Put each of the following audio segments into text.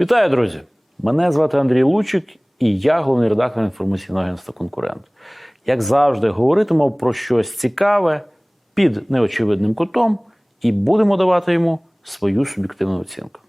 Вітаю, друзі! Мене звати Андрій Лучик, і я головний редактор інформаційного агентства Конкурент. Як завжди, говоритимемо про щось цікаве під неочевидним кутом, і будемо давати йому свою суб'єктивну оцінку.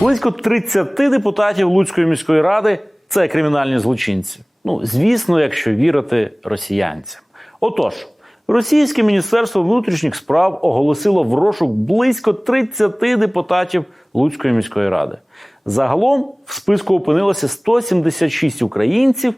Близько 30 депутатів Луцької міської ради це кримінальні злочинці. Ну, звісно, якщо вірити росіянцям. Отож, російське міністерство внутрішніх справ оголосило в розшук близько 30 депутатів Луцької міської ради. Загалом в списку опинилося 176 українців,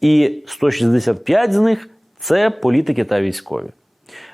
і 165 з них це політики та військові.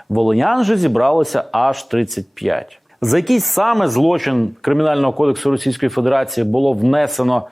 Волинян же зібралося аж 35. За якийсь саме злочин Кримінального кодексу Російської Федерації було внесено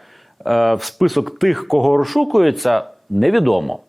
е, в список тих, кого розшукується, невідомо.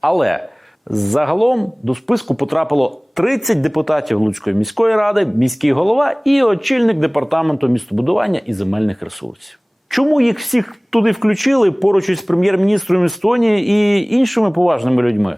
Але загалом до списку потрапило 30 депутатів Луцької міської ради, міський голова і очільник департаменту містобудування і земельних ресурсів. Чому їх всіх туди включили поруч із прем'єр-міністром Естонії і іншими поважними людьми?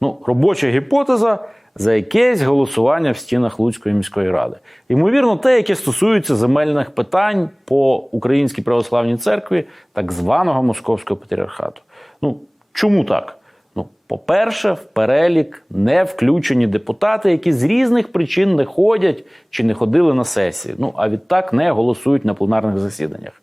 Ну, робоча гіпотеза за якесь голосування в стінах Луцької міської ради. Ймовірно, те, яке стосується земельних питань по Українській православній церкві, так званого Московського патріархату. Ну чому так? Ну, по-перше, в перелік не включені депутати, які з різних причин не ходять чи не ходили на сесії. Ну а відтак не голосують на пленарних засіданнях.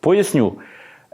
Поясню,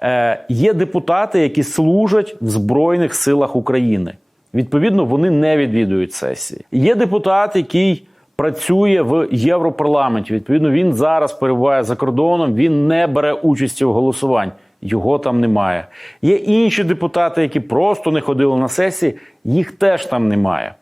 е, є депутати, які служать в Збройних силах України. Відповідно, вони не відвідують сесії. Є депутат, який працює в Європарламенті. Відповідно, він зараз перебуває за кордоном, він не бере участі в голосуванні. Його там немає. Є інші депутати, які просто не ходили на сесії, їх теж там немає.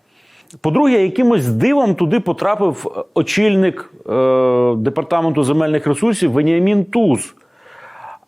По-друге, якимось дивом туди потрапив очільник е, департаменту земельних ресурсів Веніамін Туз.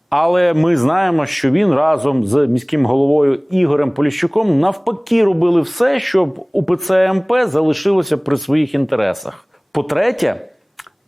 Але ми знаємо, що він разом з міським головою Ігорем Поліщуком навпаки робили все, щоб УПЦ МП залишилося при своїх інтересах. По-третє,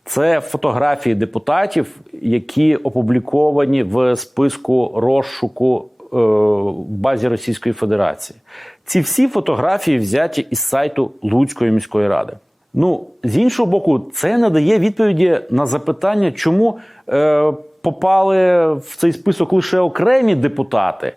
це фотографії депутатів, які опубліковані в списку розшуку е, в базі Російської Федерації. Ці всі фотографії взяті із сайту Луцької міської ради. Ну, з іншого боку, це надає відповіді на запитання, чому е, попали в цей список лише окремі депутати.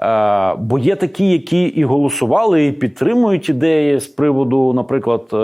Е, бо є такі, які і голосували, і підтримують ідеї з приводу, наприклад, е,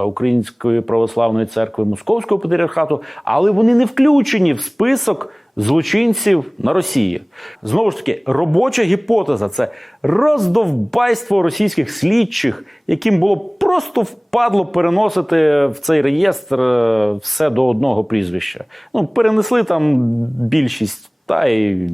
Української православної церкви Московського патріархату, але вони не включені в список злочинців на Росії. Знову ж таки, робоча гіпотеза це роздовбайство російських слідчих, яким було просто впадло переносити в цей реєстр е, все до одного прізвища. Ну, перенесли там більшість, та й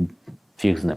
фіг з ним.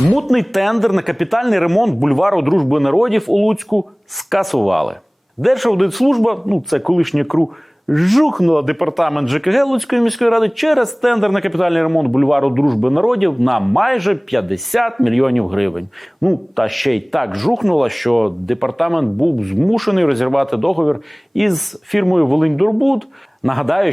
Мутний тендер на капітальний ремонт бульвару Дружби народів у Луцьку скасували. Держаудитслужба, ну це колишнє кру, жухнула департамент ЖКГ Луцької міської ради через тендер на капітальний ремонт бульвару Дружби народів на майже 50 мільйонів гривень. Ну та ще й так жухнула, що департамент був змушений розірвати договір із фірмою Волиньдурбуд. Нагадаю,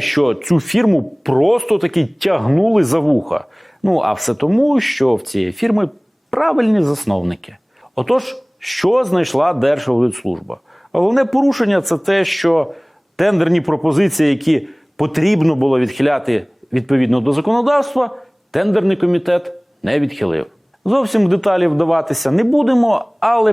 що цю фірму просто таки тягнули за вуха. Ну а все тому, що в цієї фірми правильні засновники. Отож, що знайшла Держаудитслужба? Головне порушення це те, що тендерні пропозиції, які потрібно було відхиляти відповідно до законодавства, тендерний комітет не відхилив. Зовсім в деталі вдаватися не будемо, але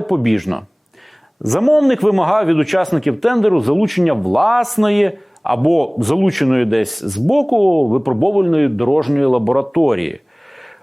побіжно. Замовник вимагав від учасників тендеру залучення власної або залученої десь з боку випробовувальної дорожньої лабораторії.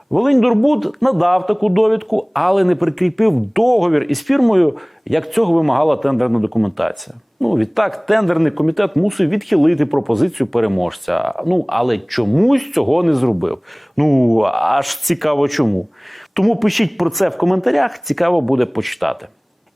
Волинь-Дурбуд надав таку довідку, але не прикріпив договір із фірмою, як цього вимагала тендерна документація. Ну, відтак, тендерний комітет мусив відхилити пропозицію переможця. Ну, але чомусь цього не зробив. Ну, аж цікаво чому. Тому пишіть про це в коментарях, цікаво буде почитати.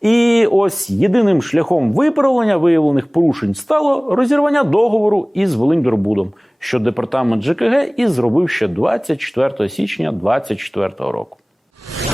І ось єдиним шляхом виправлення виявлених порушень стало розірвання договору із Волиньдорбудом, що департамент ЖКГ і зробив ще 24 січня 2024 року.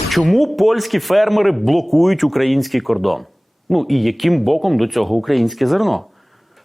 Чому польські фермери блокують український кордон? Ну і яким боком до цього українське зерно?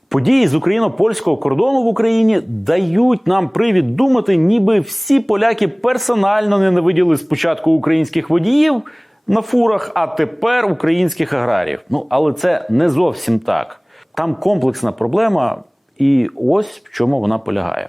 Події з україно-польського кордону в Україні дають нам привід думати, ніби всі поляки персонально ненавиділи спочатку українських водіїв на фурах, а тепер українських аграріїв. Ну але це не зовсім так. Там комплексна проблема, і ось в чому вона полягає.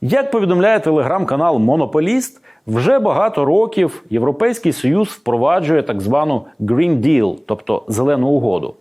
Як повідомляє телеграм-канал Монополіст, вже багато років Європейський Союз впроваджує так звану Green Deal, тобто зелену угоду.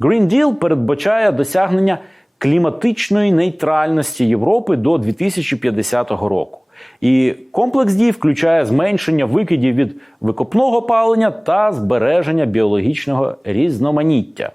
Green Deal передбачає досягнення кліматичної нейтральності Європи до 2050 року. І комплекс дій включає зменшення викидів від викопного палення та збереження біологічного різноманіття.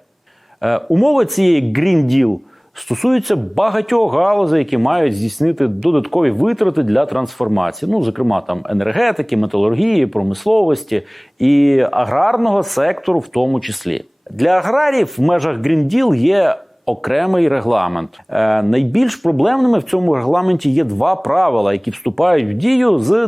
Е, умови цієї Green Deal стосуються багатьох галузей, які мають здійснити додаткові витрати для трансформації, ну зокрема там енергетики, металургії, промисловості і аграрного сектору, в тому числі. Для аграріїв в межах Green Deal є окремий регламент. Е, найбільш проблемними в цьому регламенті є два правила, які вступають в дію з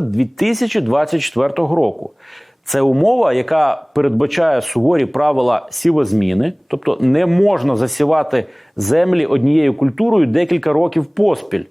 2024 року. Це умова, яка передбачає суворі правила сівозміни, тобто не можна засівати землі однією культурою декілька років поспіль.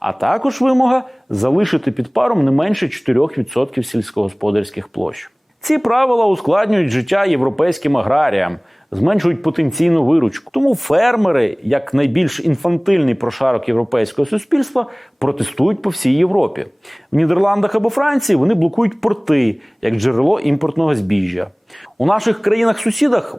А також вимога залишити під паром не менше 4% сільськогосподарських площ. Ці правила ускладнюють життя європейським аграріям, зменшують потенційну виручку. Тому фермери, як найбільш інфантильний прошарок європейського суспільства, протестують по всій Європі. В Нідерландах або Франції вони блокують порти як джерело імпортного збіжжя. У наших країнах-сусідах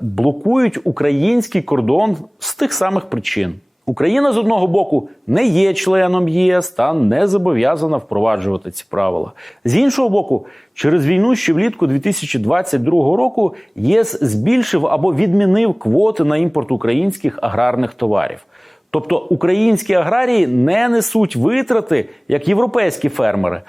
блокують український кордон з тих самих причин. Україна з одного боку не є членом ЄС та не зобов'язана впроваджувати ці правила. З іншого боку, через війну ще влітку 2022 року ЄС збільшив або відмінив квоти на імпорт українських аграрних товарів. Тобто українські аграрії не несуть витрати як європейські фермери,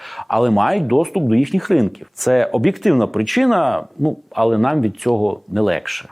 але мають доступ до їхніх ринків. Це об'єктивна причина, ну але нам від цього не легше.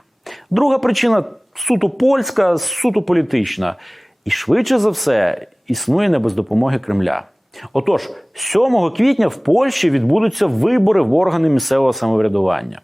Друга причина суто польська, суто політична. І швидше за все існує не без допомоги Кремля. Отож, 7 квітня в Польщі відбудуться вибори в органи місцевого самоврядування.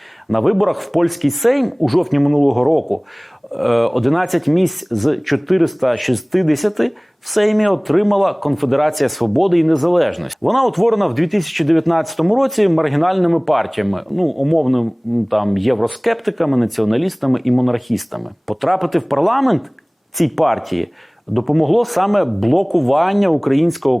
На виборах в польський сейм у жовтні минулого року 11 місць з 460 в Сеймі отримала Конфедерація Свободи і Незалежності. Вона утворена в 2019 році маргінальними партіями, ну умовно там євроскептиками, націоналістами і монархістами. Потрапити в парламент цій партії допомогло саме блокування українського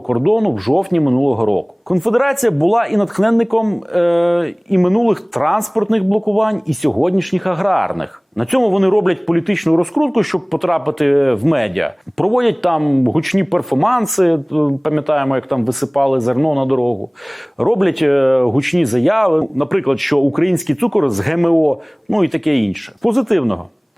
кордону в жовтні минулого року. Конфедерація була і натхненником е, і минулих транспортних блокувань, і сьогоднішніх аграрних. На цьому вони роблять політичну розкрутку, щоб потрапити в медіа. Проводять там гучні перформанси. Пам'ятаємо, як там висипали зерно на дорогу. Роблять е, гучні заяви, наприклад, що український цукор з ГМО, ну і таке інше. Позитивного.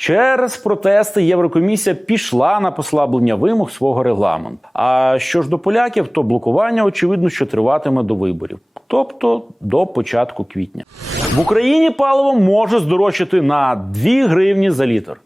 Через протести Єврокомісія пішла на послаблення вимог свого регламенту. А що ж до поляків, то блокування очевидно, що триватиме до виборів, тобто до початку квітня. В Україні паливо може здорожчати на 2 гривні за літр.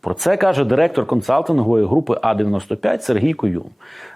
Про це каже директор консалтингової групи А-95 Сергій Коюн.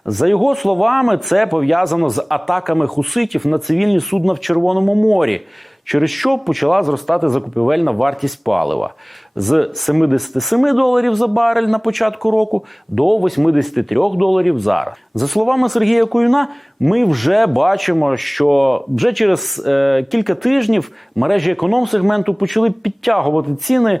За його словами, це пов'язано з атаками хуситів на цивільні судна в Червоному морі, через що почала зростати закупівельна вартість палива з 77 доларів за барель на початку року до 83 доларів зараз. За словами Сергія Коюна, ми вже бачимо, що вже через е, кілька тижнів мережі економ-сегменту почали підтягувати ціни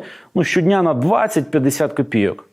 ну, щодня на 20-50 копійок.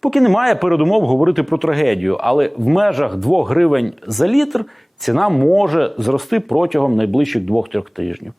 Поки немає передумов говорити про трагедію, але в межах 2 гривень за літр ціна може зрости протягом найближчих 2-3 тижнів.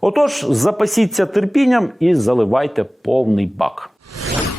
Отож, запасіться терпінням і заливайте повний бак.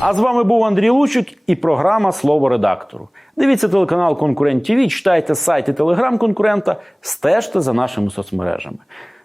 А з вами був Андрій Лучик і програма Слово редактору. Дивіться телеканал Конкурент ТВ, читайте сайт і телеграм конкурента, стежте за нашими соцмережами.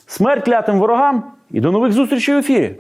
Смерть клятим ворогам і до нових зустрічей в ефірі!